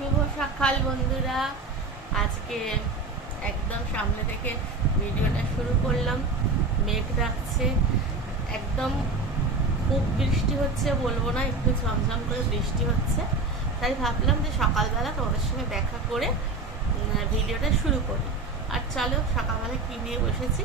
শুভ সকাল, বন্ধুরা। আজকে একদম সামনে থেকে ভিডিওটা শুরু করলাম। মেঘ ডাকছে। একদম খুব বৃষ্টি হচ্ছে বলব না, একটু ঝমঝম করে বৃষ্টি হচ্ছে। তাই ভাবলাম যে সকালবেলা তোমাদের সঙ্গে দেখা করে ভিডিওটা শুরু করি। আর চলো, সকালবেলা কী নিয়ে বসেছি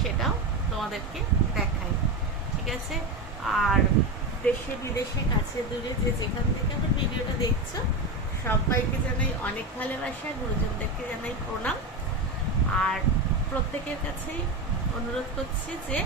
সেটাও তোমাদেরকে দেখাই। ঠিক আছে? আর দেশে বিদেশে কাছে দূরে যে যেখান থেকে আমার ভিডিওটা দেখছ সবাইকে জানাই অনেক ভালোবাসা, গুরুজনদেরকে জানাই প্রণাম। আর প্রত্যেকের কাছেই অনুরোধ করছি যে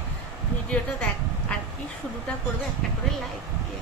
ভিডিওটা দেখ, আর কি শুরুটা করবে, একটা করে লাইক দিয়ে।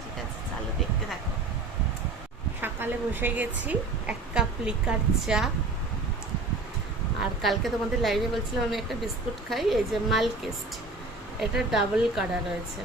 ঠিক আছে, চালু দেখতে থাকো। সকালে বসে গেছি, এক কাপ লিকার চা। আর কালকে তোমাদের লাইভে বলছিলাম, আমি একটা বিস্কুট খাই, এই যে মালকেস্ট। এটা ডাবল কাটা রয়েছে।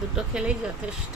দুটো খেলেই যথেষ্ট।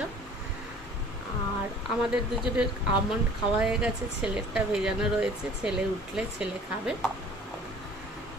আর আমাদের দুজনের আমন্ড খাওয়া হয়ে গেছে, ছেলেরটা ভেজানো রয়েছে, ছেলে উঠলে ছেলে খাবে।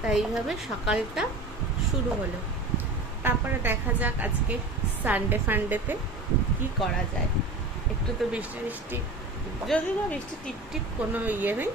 তাই এইভাবে সকালটা শুরু হলো। তারপরে দেখা যাক আজকে সানডে ফান্ডেতে কি করা যায়। একটু তো বৃষ্টি বৃষ্টি যদি বা বৃষ্টি টিপ টিপ কোনো ইয়ে নেই।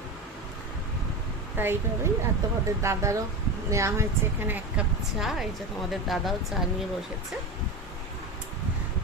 তাই এইভাবেই, আর তোমাদের দাদারও নেওয়া হয়েছে এখানে এক কাপ চা, এই যে তোমাদের দাদাও চা নিয়ে বসেছে।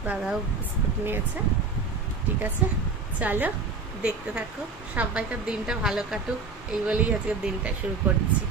দাদাও বিস্কুট নিয়েছে। ঠিক আছে? চলো, দেখতে থাকো। সবাইকার দিনটা ভালো কাটুক। এই বলেই আজকে দিনটা শুরু করছি।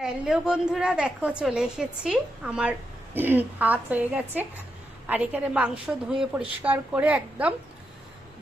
হ্যালো বন্ধুরা, দেখো, চলে এসেছি। আমার ভাত হয়ে গেছে। আর এখানে মাংস ধুয়ে পরিষ্কার করে একদম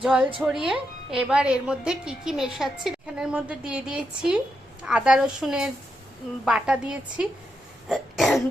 জল ছড়িয়ে এবার এর মধ্যে কি কি মেশাচ্ছি এখানের মধ্যে দিয়ে দিয়েছি। আদা, রসুনের বাটা দিয়েছি।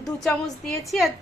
দু চামচ দিয়েছি। আর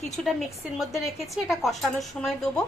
কিছুটা মিক্সির মধ্যে রেখেছি। এটা কষানোর সময় দেবো।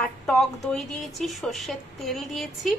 আর টক দই দিয়েছি, সর্ষের তেল দিয়েছি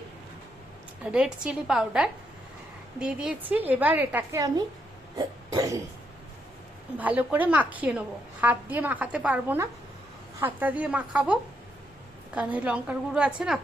রেড চিলি পাউডার দিয়ে দিয়েছি। এবার এটাকে আমি ভালো করে মাখিয়ে নেব। হাত দিয়ে মাখাতে পারব না। হাতটা দিয়ে মাখাবো। কারণ এই লঙ্কার গুঁড়ো আছে না,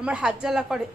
আমার হাত জ্বালা করে,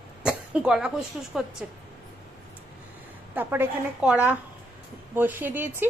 গলা খুসখুস করছে। তারপর এখানে কড়া বসিয়ে দিয়েছি।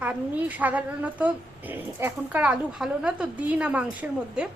আমি সাধারণত এখনকার আলু ভালো না, তো দিই না মাংসের মধ্যে।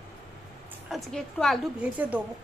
আজকে একটু আলু ভেজে দেবো।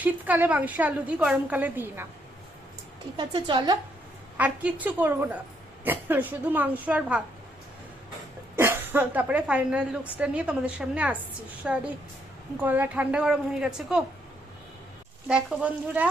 শীতকালে মাংসে আলু দিই, গরমকালে দিই না। ঠিক আছে, চলো। আর কিচ্ছু করব না। শুধু মাংস আর ভাত। তারপরে ফাইনাল লুকসটা নিয়ে তোমাদের সামনে আসছি। সরি গলা ঠান্ডা গরম হয়ে গেছে গো। দেখো বন্ধুরা,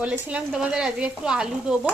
বলেছিলাম তোমাদের আজকে একটু আলু দেবো।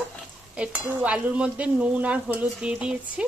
একটু আলুর মধ্যে নুন আর হলুদ দিয়ে দিয়েছি।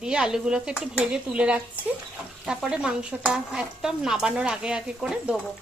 দিয়ে আলুগুলোকে একটু ভেজে তুলে রাখছি। তারপরে মাংসটা একদম নাবানোর আগে আগে করে দেবো।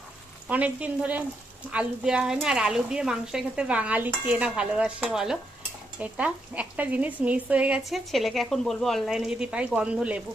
অনেক দিন ধরে আলু দেওয়া হয়নি। আর আলু দিয়ে মাংস খেতে বাঙালি কে না ভালোবাসে বলো? এটা একটা জিনিস মিস হয়ে গেছে। ছেলেকে এখন বলব অনলাইনে যদি পাই গন্ধ লেবু।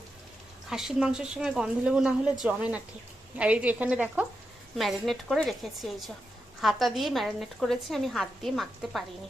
খাসির মাংসের সঙ্গে গন্ধ লেবু না হলে জমে না ঠিক। আর এই যে এখানে দেখো ম্যারিনেট করে রেখেছি। এই যে হাতা দিয়ে ম্যারিনেট করেছি। আমি হাত দিয়ে মাখতে পারিনি।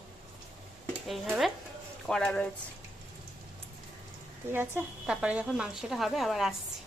এইভাবে করা রয়েছে। ঠিক আছে? তারপরে যখন মাংসটা হবে, আবার আসছি।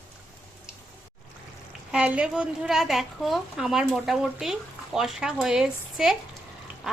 হ্যালো বন্ধুরা, দেখো আমার মোটামুটি কষা হয়ে এসছে।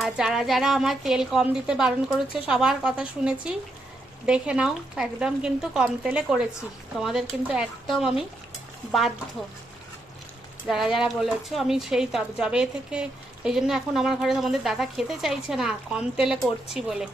আর যারা যারা আমার তেল কম দিতে বারণ করেছে, সবার কথা শুনেছি। দেখে নাও, একদম কিন্তু কম তেলে করেছি। তোমাদের কিন্তু একদম আমি বাধ্য। যারা যারা বলেছ, আমি সেই তব জবে থেকে এই জন্য এখন আমার ঘরে আমাদের দাদা খেতে চাইছে না, কম তেলে করছি বলে।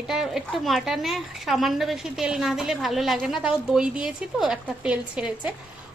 এটা একটু মাটনে সামান্য বেশি তেল না দিলে ভালো লাগে না, তাও দই দিয়েছি তো, একটা তেল ছেড়েছে।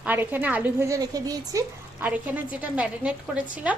আর এখানে আলু ভেজে রেখে দিয়েছি, আর এখানে যেটা ম্যারিনেট করেছিলাম,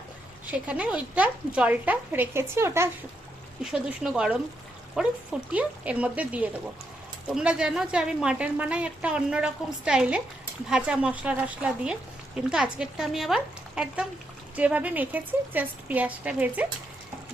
সেখানে ওইটা জলটা রেখেছি, ওটা ঈষদুষ্ণ গরম করে ফুটিয়ে এর মধ্যে দিয়ে দেবো। তোমরা জানো যে আমি মাটন বানাই একটা অন্যরকম স্টাইলে, ভাজা মশলা টশলা দিয়ে, কিন্তু আজকেরটা আমি আবার একদম যেভাবে মেখেছি জাস্ট পেঁয়াজটা ভেজে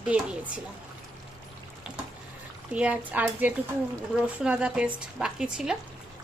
দিয়ে দিয়েছিলাম। পেঁয়াজ আর যেটুকু রসুন আদা পেস্ট বাকি ছিল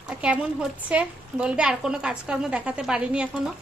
আর কেমন হচ্ছে বলবে? আর কোনো কাজকর্ম দেখাতে পারিনি এখনও।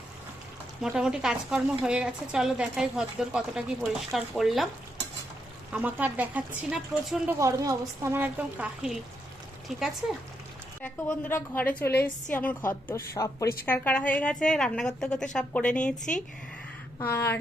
মোটামুটি কাজকর্ম হয়ে গেছে। চলো দেখাই ঘরদোর কতটা কি পরিষ্কার করলাম। আমাকে আর দেখাচ্ছি না, প্রচণ্ড গরমে অবস্থা আমার একদম কাহিল, ঠিক আছে? দেখো বন্ধুরা, ঘরে চলে এসেছি, আমার ঘর তো সব পরিষ্কার করা হয়ে গেছে, রান্না করতে করতে সব করে নিয়েছি। আর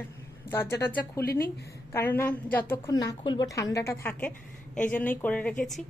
দরজা টরজা খুলিনি, কারণ যতক্ষণ না খুলবো ঠান্ডাটা থাকে, এই জন্যই করে রেখেছি।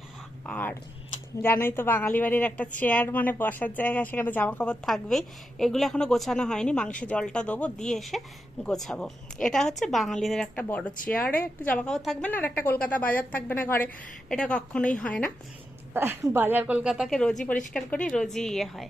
আর জানোই তো বাঙালি বাড়ির একটা চেয়ার মানে বসার জায়গা, সেখানে জামা কাপড় থাকবেই। এগুলো এখনও গোছানো হয়নি, মাংসে জলটা দেবো, দিয়ে এসে গোছাবো। এটা হচ্ছে বাঙালিদের একটা বড় চেয়ারে একটু জামা কাপড় থাকবে না, আর একটা কলকাতা বাজার থাকবে না ঘরে, এটা কখনোই হয় না। বাজার কলকাতাকে রোজই পরিষ্কার করি, রোজই ইয়ে হয়।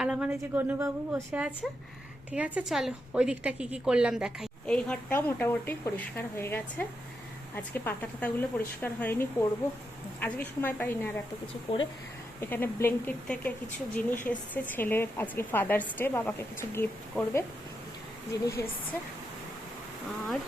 আর আমার যে গনুবাবু বসে আছে ঠিক আছে, চলো, ওই দিকটা কি কি করলাম দেখাই। এই ঘরটাও মোটামুটি পরিষ্কার হয়ে গেছে। আজকে পাতা টাতাগুলো পরিষ্কার হয়নি, করব। আজকে সময় পাই না আর এত কিছু করে। এখানে ব্ল্যাঙ্কেট থেকে কিছু জিনিস এসছে, ছেলে আজকে ফাদার্স ডে বাবাকে কিছু গিফট করবে, জিনিস এসছে। আর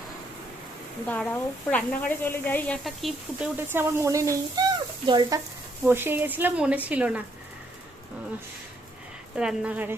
দাঁড়াও, রান্নাঘরে চলে যাই। একটা কি ফুটে উঠেছে আমার মনে নেই। জলটা বসিয়ে গেছিলাম, মনে ছিল না। রান্নাঘরে।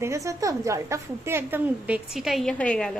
দেখেছ তো? জলটা ফুটে একদম ডেকচিটা ইয়ে হয়ে গেল।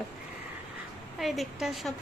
এই দিকটা সব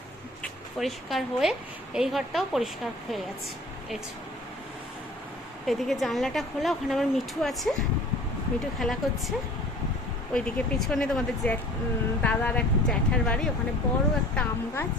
পরিষ্কার হয়ে এই ঘরটাও পরিষ্কার হয়ে গেছে। এই। এদিকে জানলাটা খোলা, ওখানে আমার মিঠু আছে। মিঠু খেলা করছে। ওইদিকে পিছনে তোমাদের দাদার এক জ্যাঠার বাড়ি, ওখানে বড় একটা আম গাছ।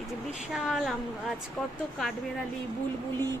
এই যে বিশাল আম গাছ, কত কাঠবেড়ালি, বুলবুলি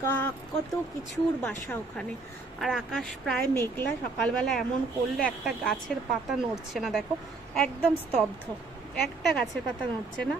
কাক কত কিছুর বাসা ওখানে। আর আকাশ প্রায় মেঘলা, সকালবেলা এমন করলে একটা গাছের পাতা নড়ছে না, দেখো। একদম স্তব্ধ। একটা গাছের পাতা নড়ছে না।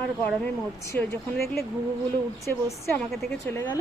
আর গরমে মরছি। ওই যখন দেখলে ঘুঘুগুলো উঠছে বসছে, আমাকে থেকে চলে গেল।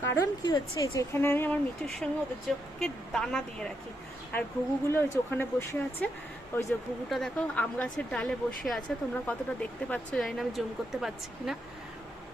কারণ কি হচ্ছে, এই যে এখানে আমি আমার মিঠুর সঙ্গে ওদের চোখকে দানা দিয়ে রাখি। আর ঘুঘুগুলো ওই যে ওখানে বসে আছে, ওই যে ঘুঘুটা দেখো, আম গাছের ডালে বসে আছে। তোমরা কতটা দেখতে পাচ্ছ জানি না, আমি জুম করতে পারছি কিনা।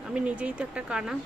আমি নিজেই তো একটা কানা।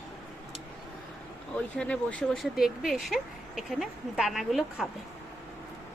ওইখানে বসে বসে দেখবে এসে এখানে দানাগুলো খাবে।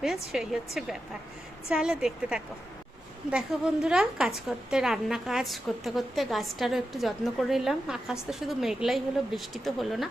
বেশ, সেই হচ্ছে ব্যাপার। চালে দেখতে থাকো। দেখো বন্ধুরা, কাজ করতে, রান্না কাজ করতে করতে গাছটারও একটু যত্ন করে নিলাম। আকাশ তো শুধু মেঘলাই হলো, বৃষ্টি তো হলো না।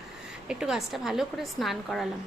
একটু গাছটা ভালো করে স্নান করালাম,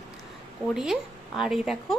করিয়ে, আর এই দেখো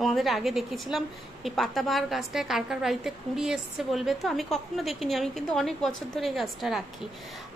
তোমাদের আগে দেখেছিলাম, এই পাতাবাহার গাছটায় কার কার বাড়িতে কুড়ি এসছে বলবে তো? আমি কখনো দেখিনি, আমি কিন্তু অনেক বছর ধরে এই গাছটা রাখি।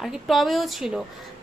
আর কি টবেও ছিল।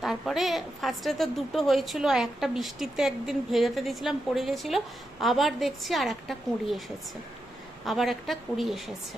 তারপরে ফার্স্টে তো দুটো হয়েছিল, একটা বৃষ্টিতে একদিন ভেজাতে দিয়েছিলাম, পড়ে গেছিল, আবার দেখছি আর একটা কুড়ি এসেছে। আবার একটা কুড়ি এসেছে।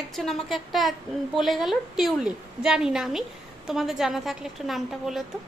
একজন আমাকে একটা বলে গেল, টিউলিপ। জানি না আমি, তোমাদের জানা থাকলে একটু নামটা বলো তো।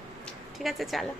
ঠিক আছে, চলো।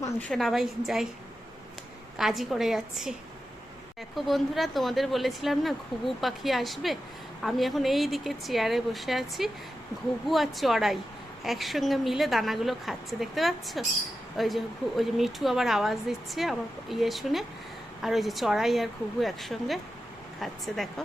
মাংস নাবাই যাই। কাজই করে যাচ্ছি। দেখো বন্ধুরা, তোমাদের বলেছিলাম না, ঘুঘু পাখি আসবে। আমি এখন এই দিকে চেয়ারে বসে আছি, ঘুঘু আর চড়াই। একসঙ্গে মিলে দানাগুলো খাচ্ছে, দেখতে পাচ্ছ? ওই যে ওই যে মিঠু আবার আওয়াজ দিচ্ছে আমার ইয়ে শুনে, আর ওই যে চড়াই আর ঘুঘু একসঙ্গে খাচ্ছে, দেখো।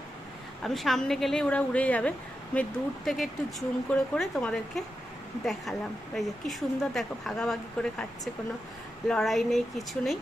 আমি সামনে গেলে ওরা উড়ে যাবে। আমি দূর থেকে একটু জুম করে করে তোমাদেরকে দেখালাম। ওই যে কী সুন্দর, দেখো, ভাগাভাগি করে খাচ্ছে, কোনো লড়াই নেই, কিছু নেই।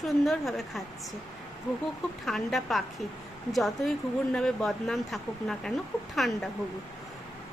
সুন্দরভাবে খাচ্ছে। ঘুঘু খুব ঠান্ডা পাখি। যতই ঘুঘুর নামে বদনাম থাকুক না কেন, খুব ঠান্ডা ঘুঘু।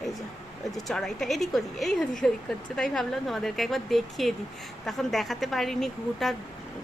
এই যে, ওই যে চড়াইটা এদিক ওদিক, এই ওদিক ওদিক করছে। তাই ভাবলাম তোমাদেরকে একবার দেখিয়ে দিই। তখন দেখাতে পারিনি ঘুঘুটা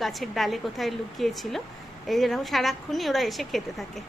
গাছের ডালে কোথায় লুকিয়েছিল। এই যে দেখো, সারাক্ষণই ওরা এসে খেতে থাকে।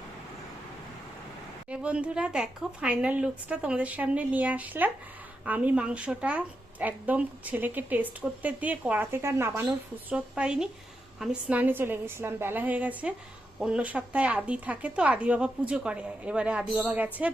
বন্ধুরা, দেখো ফাইনাল লুকসটা তোমাদের সামনে নিয়ে আসলাম। আমি মাংসটা একদম ছেলেকে টেস্ট করতে দিয়ে কড়া থেকে আর নামানোর ফুসরত পাইনি। আমি স্নানে চলে গেছিলাম, বেলা হয়ে গেছে। অন্য সপ্তাহে আদি থাকে তো, আদি বাবা পুজো করে। এবারে আদি বাবা গেছে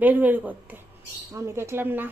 বের বের করতে। আমি দেখলাম, না,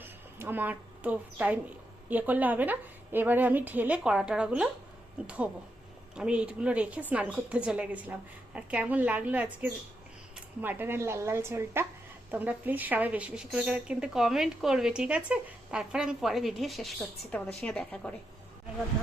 আমার তো টাইম ইয়ে করলে হবে না। এবারে আমি ঢেলে কড়া টড়াগুলো ধোবো। আমি এইগুলো রেখে স্নান করতে চলে গেছিলাম। আর কেমন লাগল আজকে মাটনের লাল লাল ঝোলটা? তোমরা প্লিজ সবাই বেশি বেশি করে করে কিন্তু কমেন্ট করবে, ঠিক আছে? তারপরে আমি পরে ভিডিও শেষ করছি তোমাদের সঙ্গে দেখা করে। কথা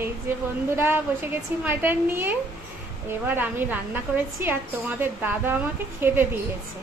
এই যে বন্ধুরা বসে গেছি মাটন নিয়ে। এবার আমি রান্না করেছি আর তোমাদের দাদা আমাকে খেতে দিয়েছে।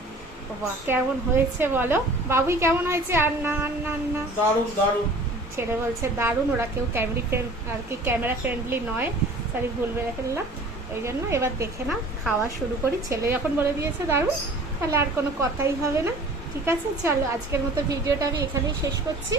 কেমন হয়েছে বলো? বাবুই কেমন হয়েছে? আর না আর না আর না দারুণ দারুণ। ছেলে বলছে দারুণ ওরা কেউ ক্যামেরি ফ্রেন্ড আর কি ক্যামেরা ফ্রেন্ডলি নয়। সরি ভুল বেড়ে ফেললাম। ওই জন্য এবার দেখে না খাওয়া শুরু করি। ছেলে যখন বলে দিয়েছে দারুণ তাহলে আর কোনো কথাই হবে না। ঠিক আছে? চলো আজকের মতো ভিডিওটা আমি এখানেই শেষ করছি।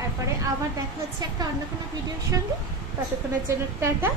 তারপরে আবার দেখা হচ্ছে একটা অন্য কোনো ভিডিওর সঙ্গে। ততক্ষণের জন্য টাটা।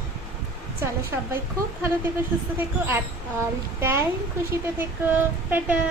চলো সবাই খুব ভালো থেকো, সুস্থ থেকো, আর অল টাইম খুশিতে থেকো। টাটা।